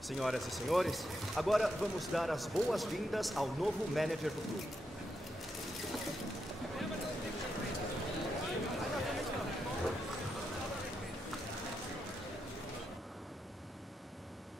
Senhoras e senhores, agora vamos dar as boas-vindas ao novo manager do clube.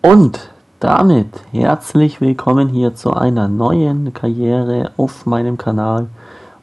Und damit herzlich willkommen hier zu einer neuen Karriere auf meinem Kanal.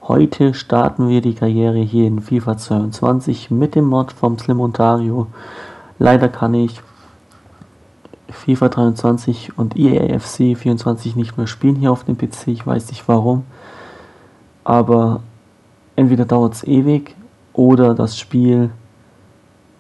Heute starten wir die Karriere hier in FIFA 22 mit dem Mod vom Slim Ontario. Leider kann ich FIFA 23 und EAFC 24 nicht mehr spielen hier auf dem PC. Ich weiß nicht warum. Aber entweder dauert es ewig oder das Spiel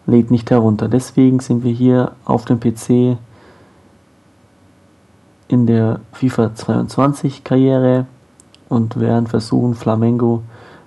lädt nicht herunter. Deswegen sind wir hier auf dem PC in der FIFA 22 Karriere und werden versuchen, Flamengo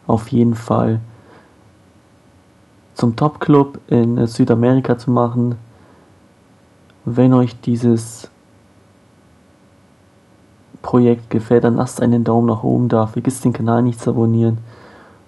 auf jeden Fall zum Top-Club in Südamerika zu machen. Wenn euch dieses Projekt gefällt, dann lasst einen Daumen nach oben da. Vergisst den Kanal nicht zu abonnieren.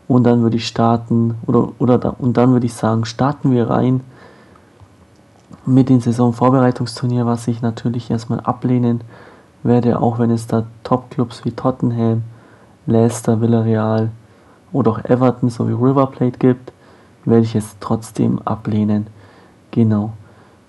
Und dann würde ich starten, oder, oder und dann würde ich sagen, starten wir rein mit dem Saisonvorbereitungsturnier, was ich natürlich erstmal ablehnen werde, auch wenn es da Top-Clubs wie Tottenham, Leicester, Villarreal oder auch Everton sowie River Plate gibt, werde ich es trotzdem ablehnen. Genau.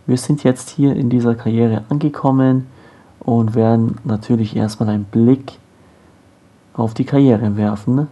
Wir sind jetzt hier in dieser Karriere angekommen und werden natürlich erstmal einen Blick auf die Karriere werfen,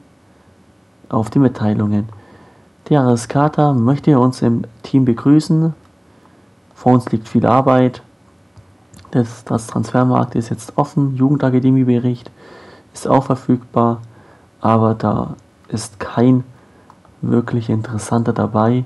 auf die Mitteilungen. Der Araskata möchte uns im Team begrüßen. Vor uns liegt viel Arbeit. Das, das Transfermarkt ist jetzt offen. Jugendakademiebericht ist auch verfügbar, aber da ist kein wirklich interessanter dabei.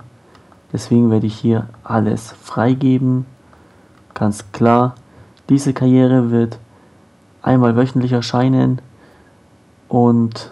Deswegen werde ich hier alles freigeben. Ganz klar, diese Karriere wird einmal wöchentlich erscheinen und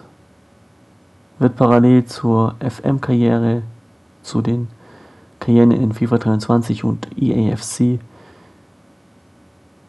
wird parallel zur FM-Karriere, zu den Karrieren in FIFA 23 und EAFC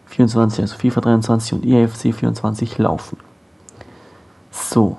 24, also FIFA 23 und EAFC 24 laufen. So.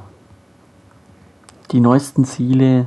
Die neuesten Ziele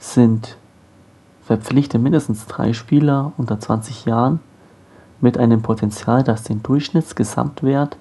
sind Verpflichte mindestens drei Spieler unter 20 Jahren mit einem Potenzial, das den Durchschnittsgesamtwert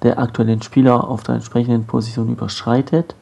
der aktuellen Spieler auf der entsprechenden Position überschreitet.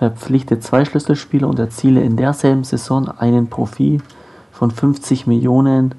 Verpflichte zwei Schlüsselspieler und erziele in derselben Saison einen Profit von 50 Millionen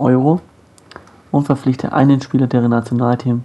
Euro und verpflichte einen Spieler, deren Nationalteam,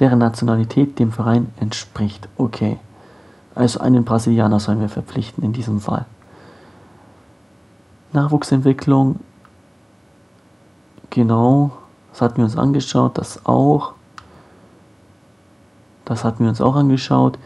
deren Nationalität dem Verein entspricht. Okay. Also einen Brasilianer sollen wir verpflichten in diesem Fall. Nachwuchsentwicklung, genau, das hatten wir uns angeschaut, das auch. Das hatten wir uns auch angeschaut.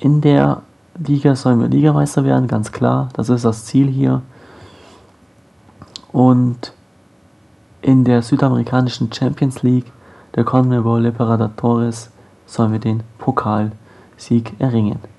In der Liga sollen wir Ligameister werden, ganz klar. Das ist das Ziel hier. Und in der südamerikanischen Champions League der Conmebol Libertadores sollen wir den Pokalsieg erringen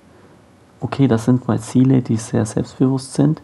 okay, das sind mal Ziele, die sehr selbstbewusst sind,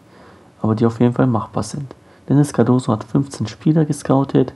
aber die auf jeden Fall machbar sind. Dennis Cardoso hat 15 Spieler gescoutet,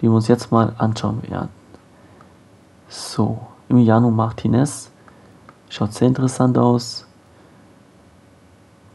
die wir uns jetzt mal anschauen werden. So, Emiliano Martinez schaut sehr interessant aus.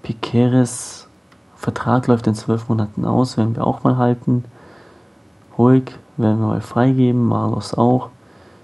Piqueres Vertrag läuft in 12 Monaten aus, werden wir auch mal halten. Hulk werden wir mal freigeben, Marlos auch.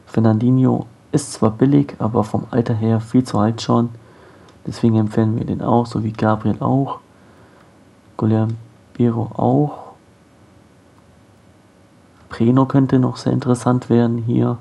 Fernandinho ist zwar billig, aber vom Alter her viel zu alt schon. Deswegen empfehlen wir den auch, so wie Gabriel auch. Guillermo auch. Preno könnte noch sehr interessant werden hier.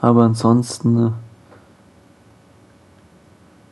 Aber ansonsten äh,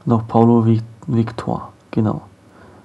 noch Paulo Victor. Genau.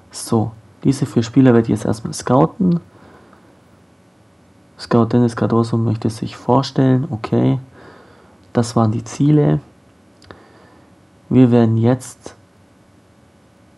So, diese vier Spieler werde ich jetzt erstmal scouten. Scout Dennis Cardoso möchte sich vorstellen. Okay. Das waren die Ziele. Wir werden jetzt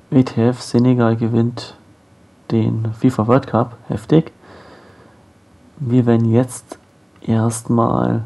WTF Senegal gewinnt den FIFA World Cup heftig. Wir werden jetzt erstmal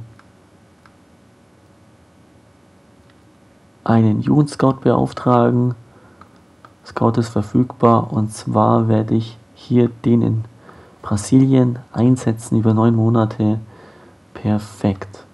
einen Jugendscout beauftragen. Scout ist verfügbar und zwar werde ich hier den in Brasilien einsetzen über neun Monate. Perfekt.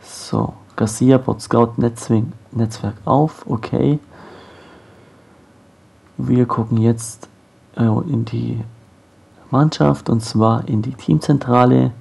So, Garcia baut Scout Netzwerk Netzwerk auf, okay. Wir gucken jetzt äh, in die Mannschaft und zwar in die Teamzentrale.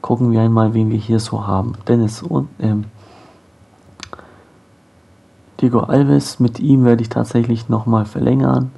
Gucken wir einmal, wen wir hier so haben. Dennis und ähm, Diego Alves, mit ihm werde ich tatsächlich nochmal verlängern.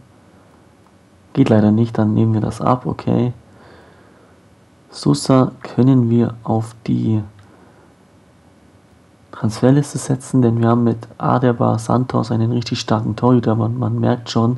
Geht leider nicht, dann nehmen wir das ab, okay. Sosa können wir auf die Transferliste setzen, denn wir haben mit Adebar Santos einen richtig starken Torhüter. Man, man merkt schon,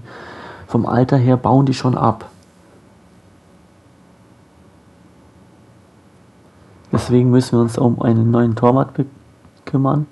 vom Alter her bauen die schon ab. Deswegen müssen wir uns um einen neuen Torwart kümmern.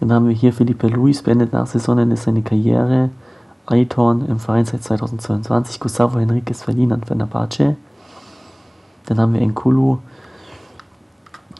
Dann haben wir hier Felipe Luis, beendet nach Saisonende seine Karriere. Aitorn im Verein seit 2022. Gustavo Henriquez verliehen an Fenerbahce. Dann haben wir Nkulu,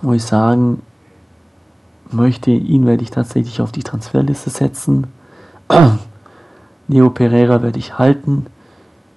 wo ich sagen möchte, ihn werde ich tatsächlich auf die Transferliste setzen. Neo Pereira werde ich halten.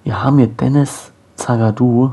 Wir haben hier Dennis Zagadou.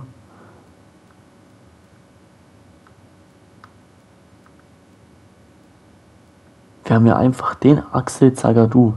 Wir haben ja einfach den Axel Zagadou.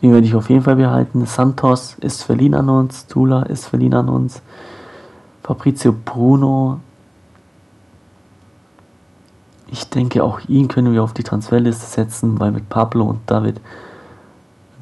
Den werde ich auf jeden Fall behalten. Santos ist verliehen an uns. Tula ist verliehen an uns. Fabrizio Bruno. Ich denke, auch ihn können wir auf die Transferliste setzen, weil mit Pablo und David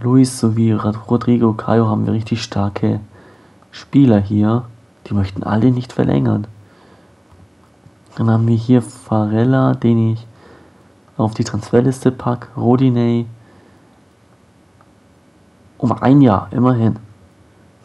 Luis sowie Rodrigo Caio haben wir richtig starke Spieler hier. Die möchten alle nicht verlängern. Dann haben wir hier Farella, den ich auf die Transferliste packe. Rodinei, um ein Jahr, immerhin.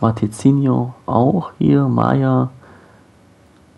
Martezinho auch hier, Maya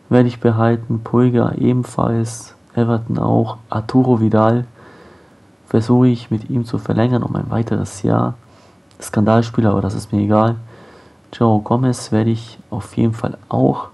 werde ich behalten, Pulga ebenfalls, Everton auch, Arturo Vidal versuche ich mit ihm zu verlängern um ein weiteres Jahr. Skandalspieler, aber das ist mir egal. Joe Gomez werde ich auf jeden Fall auch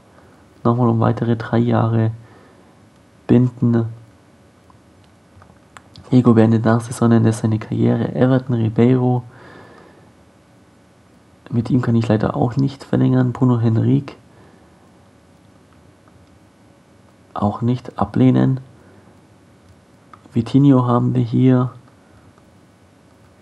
nochmal um weitere drei Jahre binden. Ego beendet nach Saisonende seine Karriere. Everton Ribeiro mit ihm kann ich leider auch nicht verlängern. Bruno Henrique auch nicht ablehnen. Vitinho haben wir hier.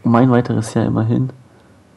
Um ein weiteres Jahr immerhin.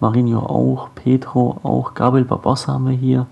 Marinho auch. Pedro auch. Gabriel Barbosa haben wir hier.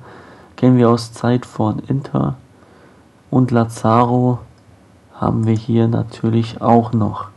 Kennen wir aus Zeit von Inter. Und Lazaro haben wir hier natürlich auch noch.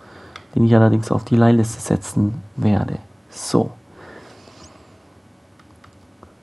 Den ich allerdings auf die Leihliste setzen werde. So.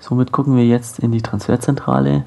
Somit gucken wir jetzt in die Transferzentrale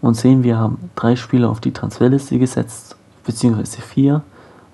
und sehen, wir haben drei Spieler auf die Transferliste gesetzt, beziehungsweise vier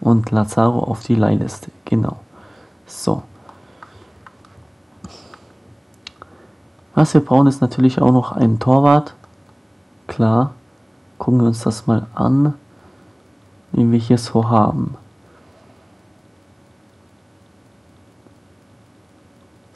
und Lazaro auf die Leihliste. Genau. So. Was wir brauchen ist natürlich auch noch einen Torwart. Klar. Gucken wir uns das mal an, wie wir hier so haben.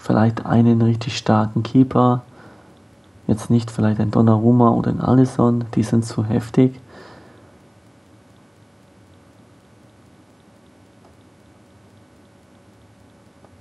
vielleicht einen richtig starken Keeper. Jetzt nicht vielleicht ein Donnarumma oder ein Alisson, die sind zu heftig.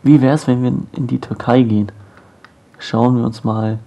Wie wäre es, wenn wir in die Türkei gehen? Schauen wir uns mal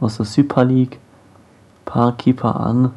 aus der Super League ein paar Keeper an.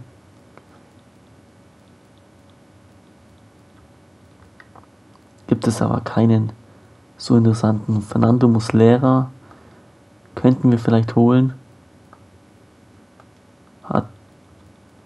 Gibt es aber keinen so interessanten Fernando Muslera könnten wir vielleicht holen. Hat,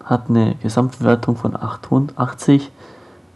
hat eine Gesamtbewertung von 880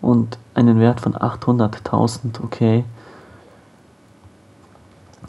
und einen Wert von 800.000, okay.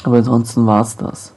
Aber ansonsten war es das.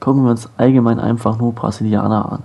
Gucken wir uns allgemein einfach nur Brasilianer an.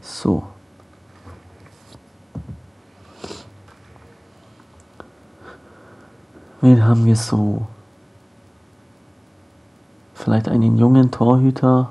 So. Wen haben wir so? Vielleicht einen jungen Torhüter.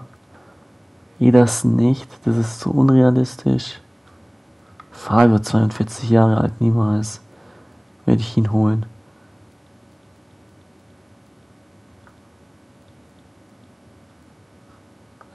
Jedes nicht, das ist zu unrealistisch. Fabio, 42 Jahre alt, niemals werde ich ihn holen.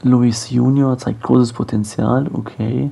Luis Junior zeigt großes Potenzial, okay.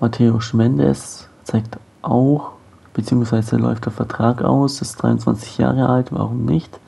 Matthäus Mendes zeigt auch, beziehungsweise läuft der Vertrag aus, ist 23 Jahre alt, warum nicht?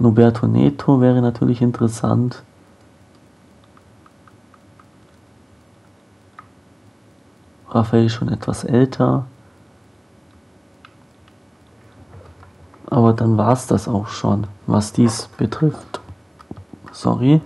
Roberto Neto wäre natürlich interessant. Raphael schon etwas älter. Aber dann war es das auch schon, was dies betrifft. Sorry.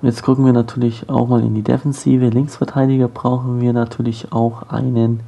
Jetzt gucken wir natürlich auch mal in die Defensive. Linksverteidiger brauchen wir natürlich auch einen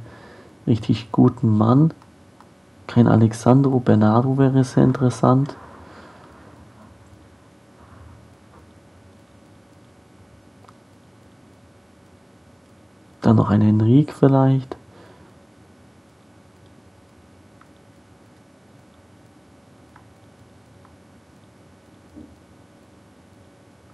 richtig guten Mann. Kein Alexandro Bernardo wäre sehr interessant. Dann noch ein Henrik vielleicht.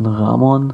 Ein Ramon.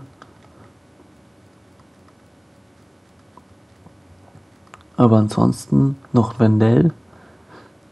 Aber ansonsten noch Wendell.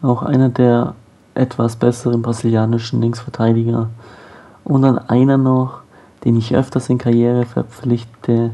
Auch einer der etwas besseren brasilianischen Linksverteidiger. Und dann einer noch, den ich öfters in Karriere verpflichte,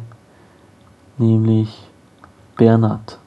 nämlich Bernhard.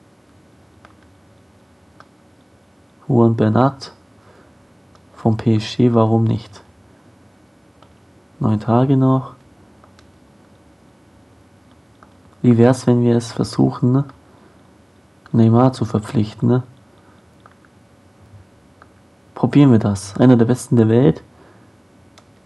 Juan Bernat vom PSG, warum nicht? Neun Tage noch. Wie wär's, wenn wir es versuchen, ne? Neymar zu verpflichten, ne? Probieren wir das. Einer der besten der Welt.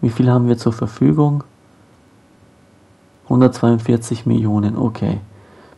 Wie viel haben wir zur Verfügung? 142 Millionen, okay.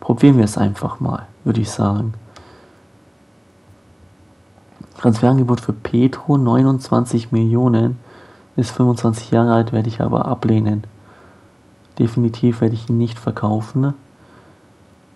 Probieren wir es einfach mal, würde ich sagen. Transferangebot für Petro 29 Millionen. Ist 25 Jahre alt, werde ich aber ablehnen. Definitiv werde ich ihn nicht verkaufen.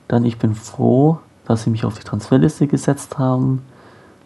Dann ich bin froh, dass sie mich auf die Transferliste gesetzt haben.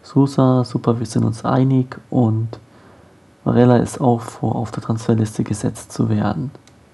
Susa, super, wir sind uns einig und Varela ist auch vor, auf der Transferliste gesetzt zu werden.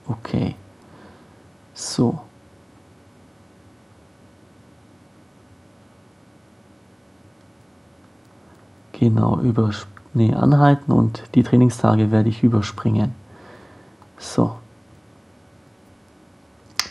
Okay. So. Genau, über, nee, anhalten und die Trainingstage werde ich überspringen. So.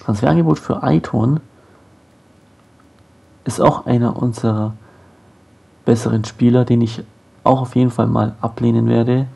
Transferangebot für Aiton ist auch einer unserer besseren Spieler, den ich auch auf jeden Fall mal ablehnen werde.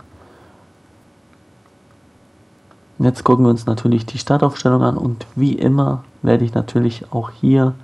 Jetzt gucken wir uns natürlich die Startaufstellung an und wie immer werde ich natürlich auch hier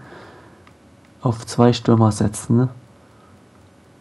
auf zwei Stürmer setzen.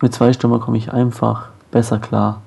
Mit zwei Stürmer komme ich einfach besser klar.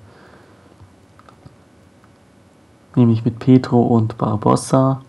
Nämlich mit Petro und Barbossa.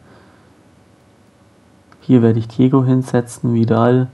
Hier werde ich Diego hinsetzen, Vidal,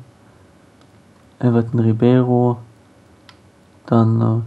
Everton Ribeiro, dann äh,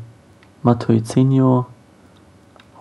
Matoizinho,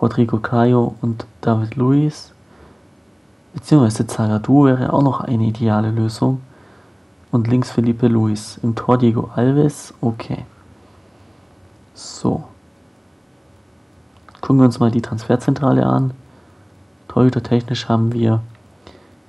Rodrigo Caio und David Luiz. Beziehungsweise Zagadou wäre auch noch eine ideale Lösung. Und links Felipe Luis. Im Tor Diego Alves. Okay. So. Gucken wir uns mal die Transferzentrale an. Torhüter technisch haben wir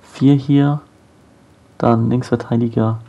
vier hier. Dann Linksverteidiger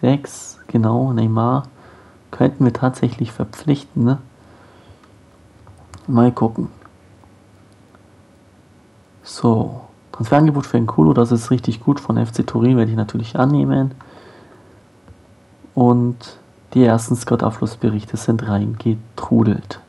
6 genau, Neymar könnten wir tatsächlich verpflichten. Ne? Mal gucken. So, Transferangebot für Nkulo, das ist richtig gut von FC Turin, werde ich natürlich annehmen. Und die ersten Scout-Abschlussberichte sind reingetrudelt.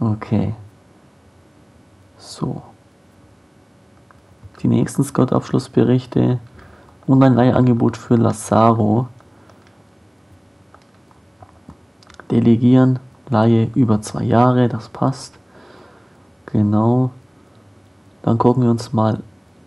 Okay. So. Die nächsten Scout-Abschlussberichte und ein Leihangebot für Lazaro. Delegieren, Leihe über zwei Jahre, das passt. Genau. Dann gucken wir uns mal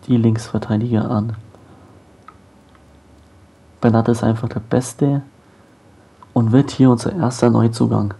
die Linksverteidiger an. Bernat ist einfach der Beste und wird hier unser erster Neuzugang.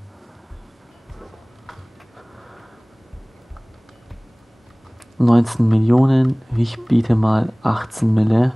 Neunzehn Millionen, ich biete mal 18 Mille.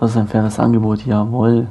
Das ist ein faires Angebot, jawohl.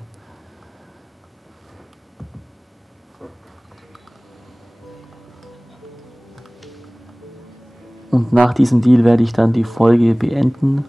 Und nach diesem Deal werde ich dann die Folge beenden.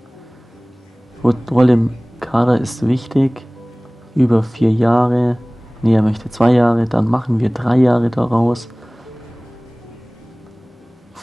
Rolle im Kader ist wichtig. Über vier Jahre. Ne, er möchte zwei Jahre. Dann machen wir drei Jahre daraus.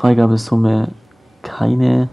Freigabesumme keine.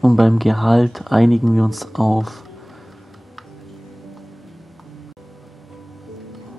Und beim Gehalt einigen wir uns auf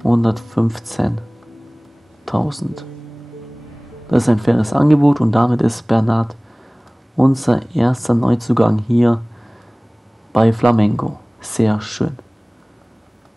115. 1000. Das ist ein faires Angebot und damit ist Bernhard unser erster Neuzugang hier bei Flamengo. Sehr schön.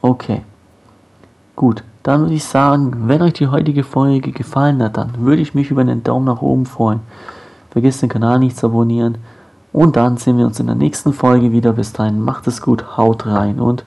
Okay. Gut, dann würde ich sagen, wenn euch die heutige Folge gefallen hat, dann würde ich mich über einen Daumen nach oben freuen. Vergesst den Kanal nicht zu abonnieren. Und dann sehen wir uns in der nächsten Folge wieder. Bis dahin, macht es gut, haut rein und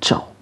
ciao.